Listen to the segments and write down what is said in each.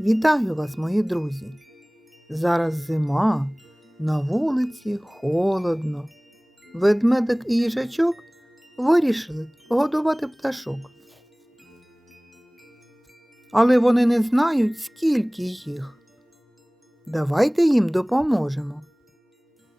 Вітаю вас, мої друзі! Зараз зима, на вулиці холодно. Ведмедик і їжачок вирішили погодувати пташок. Але вони не знають, скільки їх. Давайте їм допоможемо.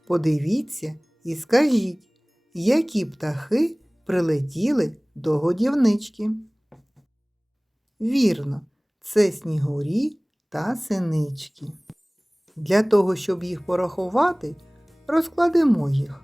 Подивіться і скажіть, які птахи прилетіли до годівнички. Вірно, це снігурі та синички. Для того, щоб їх порахувати, розкладемо їх.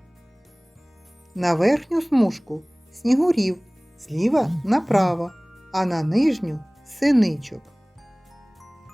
На верхню смужку снігурів, зліва направо, а на нижню синичок.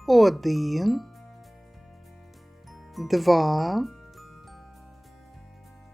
Один, два,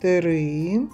три,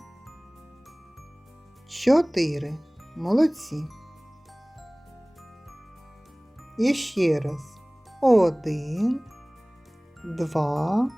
чотири. Молодці. І ще раз. Один, два,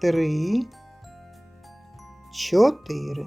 три, чотири.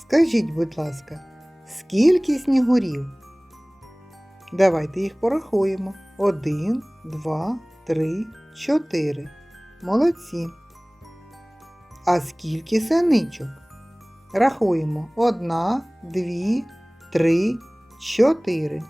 Скажіть, будь ласка, скільки снігурів? Давайте їх порахуємо. Один, два, три, чотири. Молодці. А скільки синичок? Рахуємо. Одна, дві, три, чотири.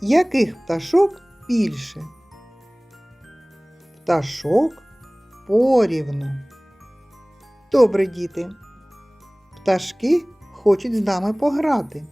Яких пташок більше? Пташок порівну. Добре, діти. Пташки хочуть з нами пограти.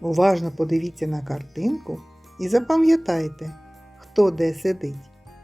Уважно подивіться на картинку і запам'ятайте, хто де сидить.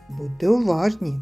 Будьте уважні.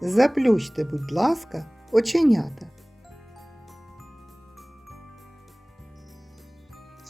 Заплющте, будь ласка, оченята.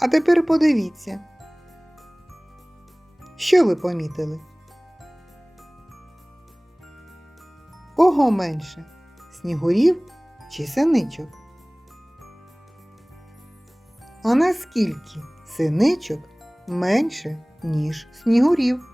А тепер подивіться. Що ви помітили? Кого менше? Снігурів чи синичок? А наскільки синичок менше, ніж снігурів?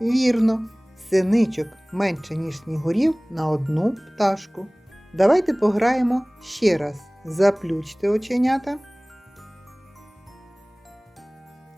Вірно, синичок менше, ніж снігурів на одну пташку. Давайте пограємо ще раз. Заплющте оченята.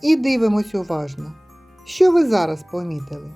І дивимось уважно. Що ви зараз помітили?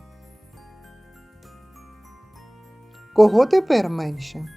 Кого тепер менше?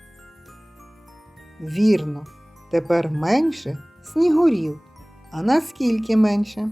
Вірно, тепер менше снігурів. А наскільки менше?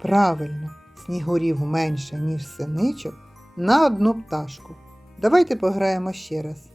Правильно, снігурів менше, ніж синичок на одну пташку. Давайте пограємо ще раз.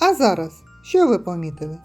А зараз що ви помітили?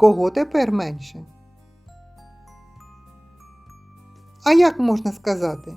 Кого тепер менше? А як можна сказати?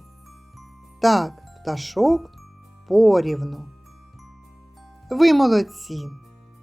Так, пташок порівну. Ви молодці.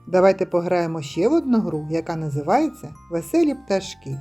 Давайте пограємо ще в одну гру, яка називається Веселі пташки.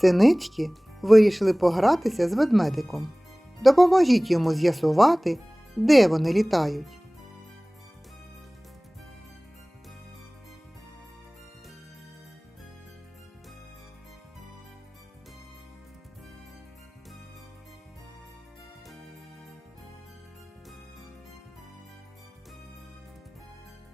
Синички вирішили погратися з ведмедиком. Допоможіть йому з'ясувати, де вони літають.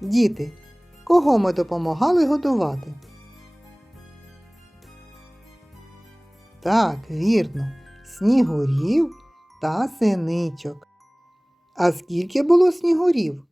Діти, кого ми допомагали годувати? Так, вірно, снігурів та синичок. А скільки було снігурів?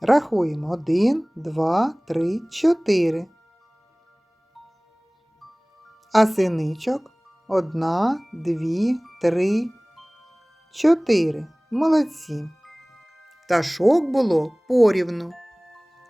Рахуємо один, два, три, чотири. А синичок одна, дві, три, чотири. Молодці. Пташок було порівну.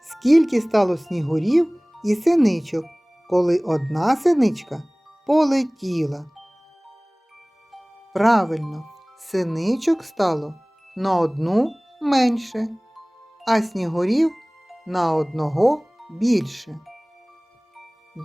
Скільки стало снігурів і синичок, коли одна синичка полетіла. Правильно, синичок стало на одну менше, а снігурів на одного більше.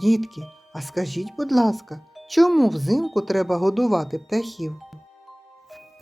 Дітки, а скажіть, будь ласка, чому взимку треба годувати птахів?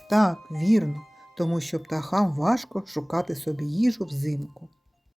Так, вірно тому що птахам важко шукати собі їжу взимку.